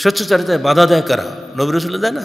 স্বেচ্ছাচারিতায় বাধা দেয় কারা? নবী রসুল দেয় না?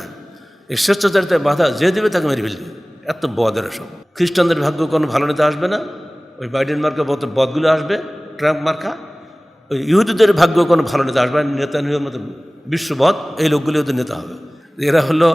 এই স্বেচ্ছাচারিতায় বাধা যে দেবে তাকে মেরে ফেলবে। এত বদের সব। খ্রিস্টানদের ভাগ্য কোনো ভালো নেতা আসবে না। ওই বাইডেন মার্কা বদ বদগুলো আসবে, ট্রাম্প মার্কা। ওই ইহুদিদের ভাগ্য কোনো ভালো নেতা আসবে নেতা নিয়ে মতো বিশ্ববধ এই লোকগুলি ওদের নেতা হবে। এরা হলো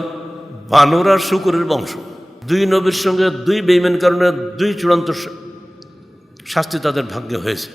বানর আর শুকুরের বংশ। দুই নবীর সঙ্গে দুই বেইমেন কারণে দুই চূড়ান্ত শাস্তি তাদের ভাগ্যে হয়েছে।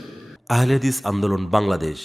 আহলেদিস আন্দোলন বাংলাদেশ।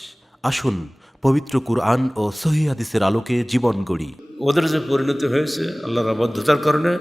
আসুন পবিত্র কুরআন ও সহি আলোকে জীবন গড়ি। ওদের যে পরিণতি হয়েছে, আল্লাহর আবদ্ধতার কারণে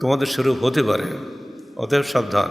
তোমাদের স্বরূপ হতে পারে। অতএব সাবধান।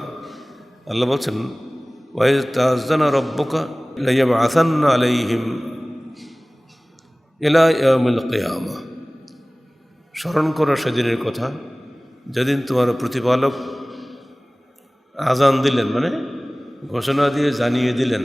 আল্লাহ বলছেন আলাইহিম স্মরণ করো সেদিনের কথা, যেদিন তোমার প্রতিপালক আজান দিলেন মানে ঘোষণা দিয়ে জানিয়ে দিলেন।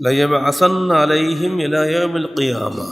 লাইয়াব আসান্না আলাইহিম ইলা ইয়াউমিল কিয়ামা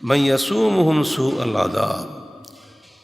মাইয়াসুমহুম সু আল্লাহ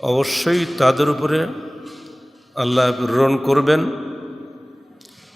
অবশ্যই তাদের উপরে আল্লাহ প্রেরণ করবেন।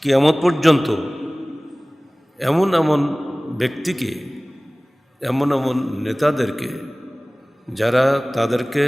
কিয়ামত পর্যন্ত এমন এমন ব্যক্তিকে, এমন এমন নেতাদেরকে, যারা তাদেরকে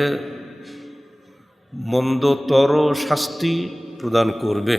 মন্দতর শাস্তি প্রদান করবে।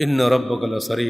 ইন্ন রব্বকালা সারি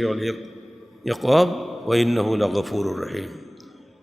ইকব ও ইন্নহুল গফুর রহিম।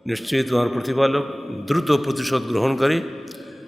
নিশ্চয়ই তোমার প্রতিপালক দ্রুত প্রতিশোধ গ্রহণকারী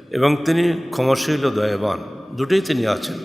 এবং তিনি ক্ষমাশীল ও দয়াবান। দুটোই তিনি আছেন।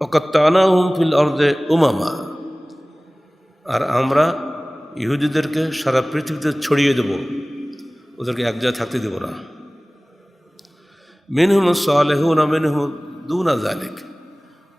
অকত্তানা ফিল অর্দে উমামা। আর আমরা ইহুদিদেরকে সারা পৃথিবীতে ছড়িয়ে দেব। ওদেরকে এক জায়গায় থাকতে দেব না। মিনহুম সালেহুন মিনহুম দুনা জালিক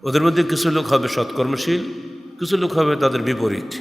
ওদের মধ্যে কিছু লোক হবে সৎকর্মশীল কিছু লোক হবে তাদের বিপরীত।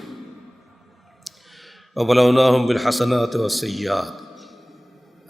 অবলাউনাহম বিল হাসানাত ও সৈয়াদ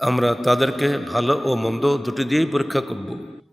আমরা তাদেরকে ভালো ও মন্দ দুটি দিয়েই পরীক্ষা করব।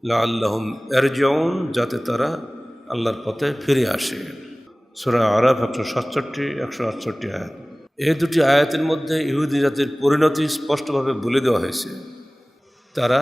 লা আল্লাহম এরজন যাতে তারা আল্লাহর পথে ফিরে আসে। সুরা আরব একশো সাতষট্টি, একশো আটষট্টি আয়াত। এই দুটি আয়াতের মধ্যে ইহুদি জাতির পরিণতি স্পষ্টভাবে বলে দেওয়া হয়েছে। তারা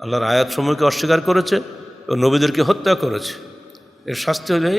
আল্লাহর আয়াত সময়কে অস্বীকার করেছে ও নবীদেরকে হত্যা করেছে। এর শাস্তি হলে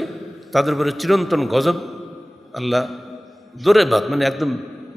তাদের উপরে চিরন্তন গজব। আল্লাহ দূরে বাদ মানে একদম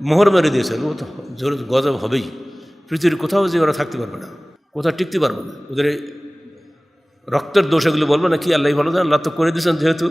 মোহর মেরে দিয়েছেন ও তো জোরে গজব হবেই। পৃথিবীর কোথাও যে ওরা থাকতে পারবে না, কোথাও টিকতে পারবে না। ওদের রক্তের দোষ এগুলো বলবে না, কি আল্লাহ ভালো আল্লাহ তো করে দিয়েছেন যেহেতু।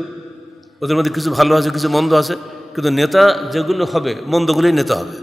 ওদের মধ্যে কিছু ভালো আছে, কিছু মন্দ আছে। কিন্তু নেতা যেগুলো হবে, মন্দগুলোই নেতা হবে।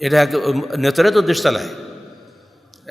এটা এক, নেতারা তো দেশ চালায়।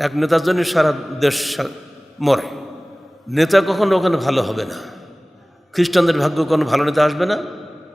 এক নেতার জন্য সারা দেশ মরে। নেতা কখনো ওখানে ভালো হবে না। খ্রিস্টানদের ভাগ্য কোনো ভালো নেতা আসবে না।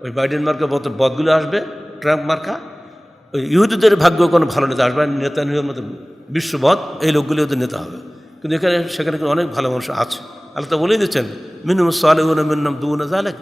ওই বাইডেন মার্কা বত বদগুলো আসবে, ট্রাম্প মার্কা। ওই ইহুদিদের ভাগ্য কোনো ভালো নেতা আসবে নেতা নিয়ে মতো বিশ্ববধ এই লোকগুলি ওদের নেতা হবে। কিন্তু এখানে সেখানে কিন্তু অনেক ভালো মানুষ আছে। আল্লাহ তো বলেই দিচ্ছেন মিনুম সালেহুন মিন্নাম দুনা জালেক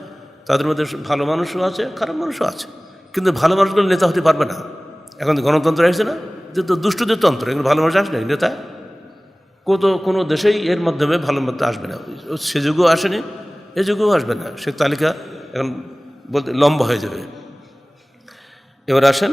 তাদের মধ্যে ভালো মানুষও আছে, খারাপ মানুষও আছে। কিন্তু ভালো মানুষগুলো নেতা হতে পারবে না। এখন গণতন্ত্র আসছে না। যে তো দুষ্টদের তন্ত্র। এগুলো ভালো মানুষ আসে না নেতা। কত কোনো দেশেই এর মাধ্যমে ভালো মতো আসবে না। সে যুগও আসেনি। এ যুগেও আসবে না। সে তালিকা এখন বলতে লম্বা হয়ে যাবে। এবার আসেন,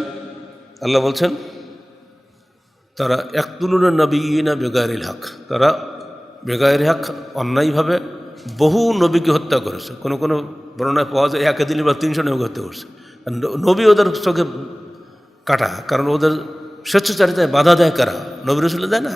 আল্লাহ বলছেন, তারা একতুলুন নবীনা বেগায়ের হক। তারা বেগায়ের হক অন্যায়ভাবে বহু নবীকে হত্যা করেছে। কোনো কোনো বর্ণায় পাওয়া যায় একে দিনই বা তিনশো নবীকে হত্যা করছে। নবী ওদের চোখে কাটা, কারণ ওদের স্বেচ্ছাচারিতায় বাধা দেয় কারা? নবী রসুল দেয় না।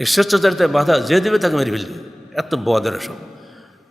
এই স্বেচ্ছাচারিতায় বাধা যে দেবে তাকে মেরে ফেলবে। এত বদের সব।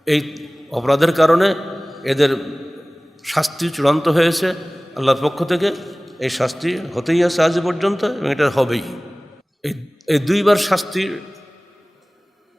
এই অপরাধের কারণে এদের শাস্তি চূড়ান্ত হয়েছে আল্লাহর পক্ষ থেকে। এই শাস্তি হতেই আছে আজ পর্যন্ত এবং এটা হবেই। এই এই দুইবার শাস্তি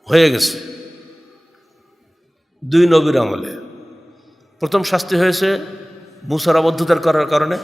হয়ে গেছে দুই নবীর আমলে। প্রথম শাস্তি হয়েছে মুসার আবদ্ধতার করার কারণে।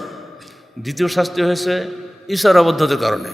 দ্বিতীয় শাস্তি হয়েছে ঈশার আবদ্ধতার কারণে।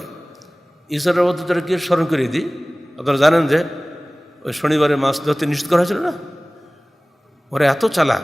ঈশার আবদ্ধতার কি স্মরণ করিয়ে দিই? আপনারা জানেন যে ওই শনিবারে মাছ ধরতে নিষেধ করা হয়েছিল না? ওরা এত চালাক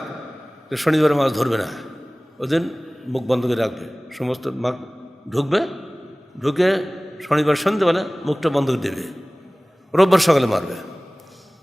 যে শনিবারে মাছ ধরবে না। ওদিন মুখ বন্ধ করে রাখবে। সমস্ত মাছ ঢুকবে, ঢুকে শনিবার সন্ধ্যেবেলা মুখটা বন্ধ করে দেবে। রোববার সকালে মারবে।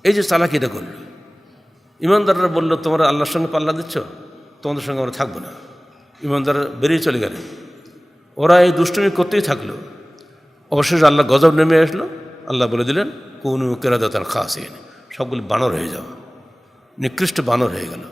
এই যে চালাকি এটা করল। ইমানদাররা বলল, তোমরা আল্লাহর সঙ্গে পাল্লা দিচ্ছ? তোমাদের সঙ্গে আমরা থাকব না। ইমানদাররা বেরিয়ে চলে গেলে ওরা এই দুষ্টুমি করতেই থাকল। অবশেষে আল্লাহ গজব নেমে আসলো। আল্লাহ বলে দিলেন, কোন কেরাদাতার খাসিন। সবগুলি বানর হয়ে যাওয়া নিকৃষ্ট বানর হয়ে গেল।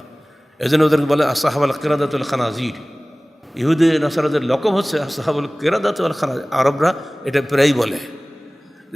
এই জন্য ওদেরকে বলে আসাহাবাল কেরাদাতুল খানাজির। ইহুদি, নাসারাদের লকম হচ্ছে সাহাবুল কেরাদাত আল খানা আরবরা এটা প্রায়ই বলে।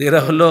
এরা হলো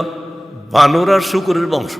বানর আর শুকুরের বংশ।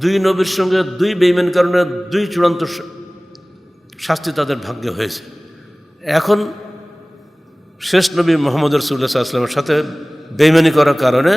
দুই নবীর সঙ্গে দুই বেইমেন কারণে দুই চূড়ান্ত শাস্তি তাদের ভাগ্যে হয়েছে। এখন শেষ নবী মোহাম্মদ রসুল্লাহ আসলামের সাথে বেইমানি করার কারণে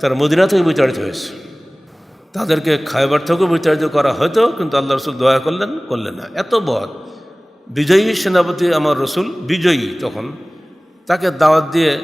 তারা মদিনা থেকে বিতাড়িত হয়েছে। তাদেরকে খাইবার থেকেও বিতাড়িত করা হয়তো, কিন্তু আল্লাহ রসুল দয়া করলেন করলেন না। এত বধ বিজয়ী সেনাপতি আমার রসুল, বিজয়ী তখন তাকে দাওয়াত দিয়ে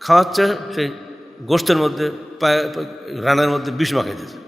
খাওয়াচ্ছে, সেই গোষ্ঠের মধ্যে পায়ে, রানের মধ্যে বিষ মাখাই দিয়েছে।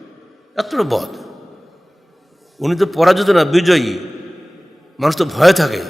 এতটা বধ উনি তো পরাজিত না, বিজয়ী। মানুষ তো ভয়ে থাকে।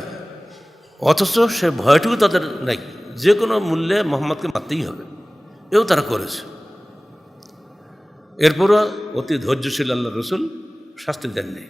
অথচ সে ভয়টুকু তাদের নাই। যে কোনো মূল্যে মোহাম্মদকে মারতেই হবে। এও তারা করেছে। এরপরও অতি ধৈর্যশীল আল্লাহ রসুল শাস্তি দেননি।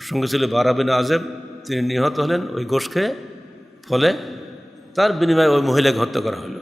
সঙ্গে ছিল বারাবিন আজেব, তিনি নিহত হলেন ওই গোশ খেয়ে। ফলে তার বিনিময়ে ওই মহিলাকে হত্যা করা হলো।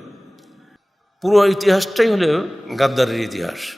পুরো ইতিহাসটাই হলো গাদ্দারের ইতিহাস।